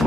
陽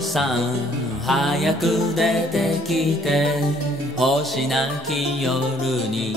さん早く出てきて星なき夜に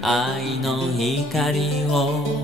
愛の光を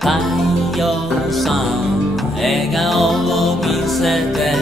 太陽さん笑顔を見せて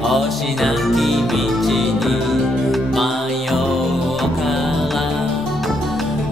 星なき道に迷うから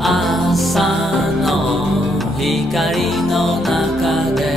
朝の光の中で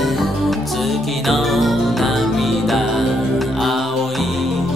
月の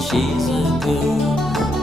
雫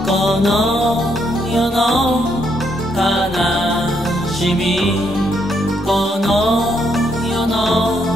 この世の悲しみこの世の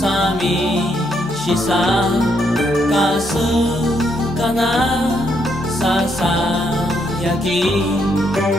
寂しさかすかなささやき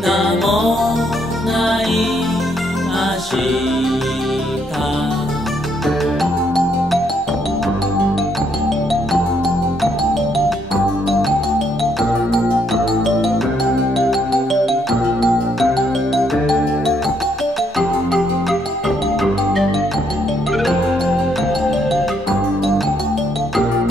名もない明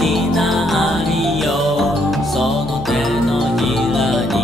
きな愛よ。その手のひらに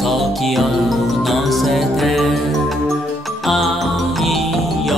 時を乗せて愛よ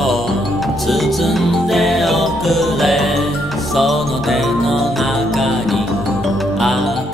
包んでおくれ。その手の中に暖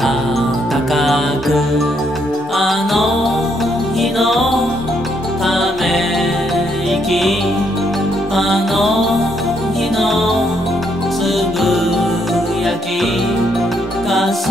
かくあの日のため息。あのかす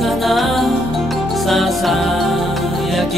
かなささやき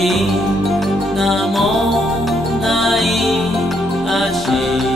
名もない明日。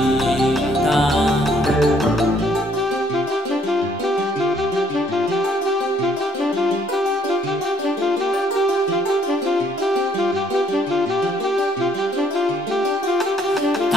太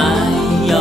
陽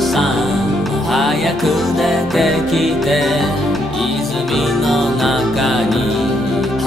さん早く出てきて。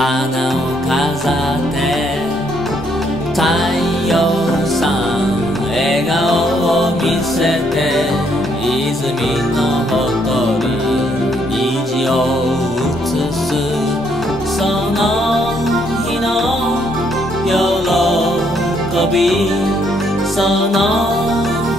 花を飾って太陽さん笑顔を見せて泉のほとり虹を映すその日の喜びその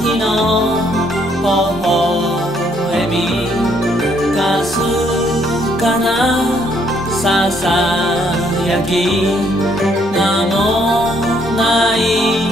日の微笑みかすかなささやき名もない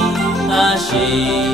足。